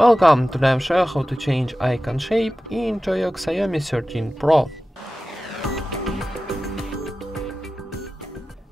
Welcome, today I'm showing how to change icon shape in Joyoke Xiaomi 13 Pro.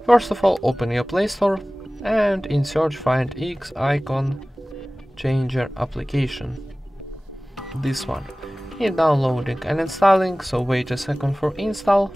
First of all, open your Play Store and in search find X icon changer application. This one. Need downloading and installing, so wait a second for install.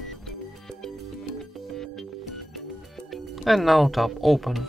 And now tap open.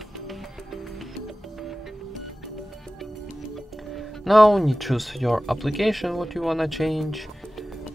Now you choose your application, what you wanna change.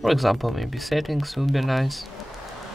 For example, maybe settings will be nice.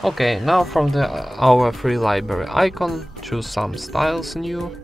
Okay, now from the uh, our free library icon, choose some styles new.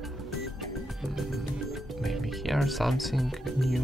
Mm, maybe here something new,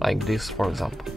like this for example.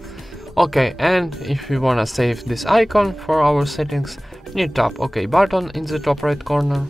Okay, and if we wanna save this icon for our settings, you tap OK button in the top right corner.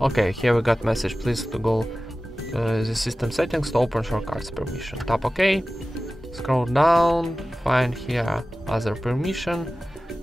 Okay, here we got message, please to go the system settings to open shortcuts permission. Tap OK, scroll down, find here other permission,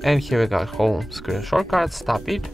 and here we got home screen shortcuts, tap it,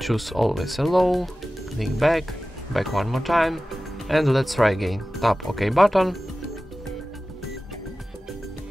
choose always allow, click back, back one more time, and let's try again. Tap OK button.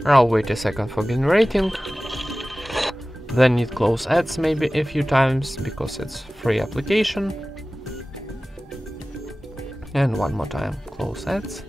I'll wait a second for generating. Then need close ads maybe a few times because it's free application and one more time close ads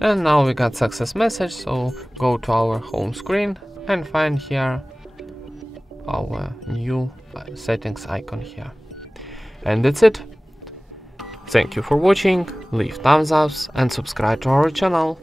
and now we got success message so go to our home screen and find here our new uh, settings icon here. And that's it. Thank you for watching. Leave thumbs ups and subscribe to our channel